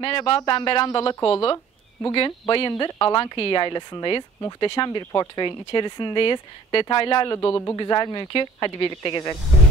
Merhaba, ben Beren Dalakoğlu. Bugün Bayındır Alankıyı Yaylası'ndayız. Muhteşem bir portföyün içerisindeyiz. Detaylarla dolu bu güzel mülkü hadi birlikte gezelim.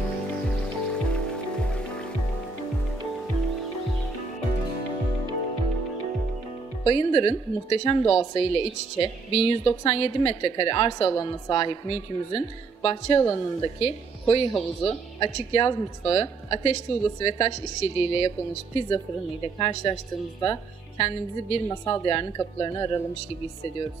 Bayındır'ın muhteşem doğasıyla iç içe 1197 metrekare arsa alanına sahip mülkümüzün bahçe alanındaki koyu havuzu, açık yaz mutfağı, ateş tuğlası ve taş işçiliğiyle yapılmış pizza fırını ile karşılaştığımızda kendimizi bir masal diyarının kapılarını aralamış gibi hissediyoruz.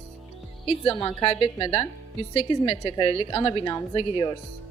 Hiç zaman kaybetmeden 108 metrekarelik ana binamıza giriyoruz.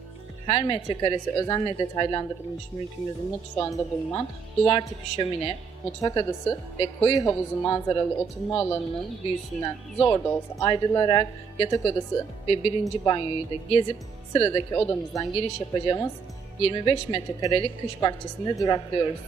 Her metrekaresi özenle detaylandırılmış mülkümüzün mutfağında bulunan duvar tipi şömine, mutfak adası ve koyu havuzu manzaralı oturma alanının büyüsünden zor da olsa ayrılarak yatak odası ve birinci banyoyu da gezip sıradaki odamızdan giriş yapacağımız 25 metrekarelik kış bahçesinde duraklıyoruz.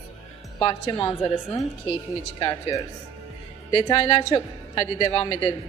Bahçe manzarasının keyfini çıkartıyoruz. Detaylar çok. Hadi devam edelim.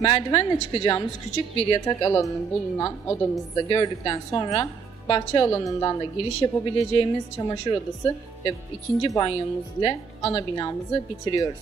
Merdivenle çıkacağımız küçük bir yatak alanının bulunan odamızı da gördükten sonra bahçe alanından da giriş yapabileceğimiz çamaşır odası ve ikinci banyomuz ile ana binamızı bitiriyoruz.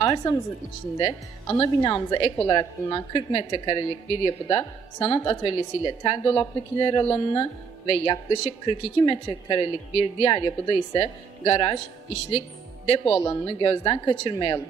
Arsamızın içinde ana binamıza ek olarak bulunan 40 metrekarelik bir yapıda sanat atölyesiyle tel dolaplı kiler alanını ve yaklaşık 42 metrekarelik bir diğer yapıda ise garaj, işlik, depo alanını gözden kaçırmayalım.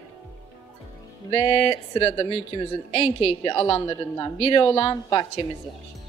Ve sırada mülkümüzün en keyifli alanlarından biri olan bahçemiz var.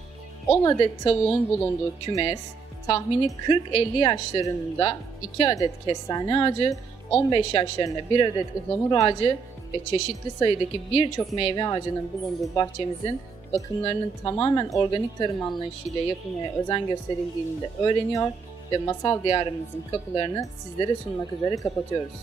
10 adet tavuğun bulunduğu kümes, tahmini 40-50 yaşlarında 2 adet kestane ağacı, 15 yaşlarında 1 adet ıhlamur ağacı ve çeşitli sayıdaki birçok meyve ağacının bulunduğu bahçemizin bakımlarının tamamen organik tarım anlayışıyla yapılmaya özen gösterildiğini de öğreniyor ve masal diyarımızın kapılarını sizlere sunmak üzere kapatıyoruz.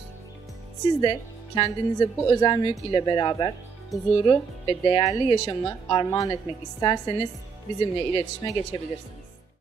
Siz de kendinize bu özel mülk ile beraber huzuru ve değerli yaşamı armağan etmek isterseniz bizimle iletişime geçebilirsiniz.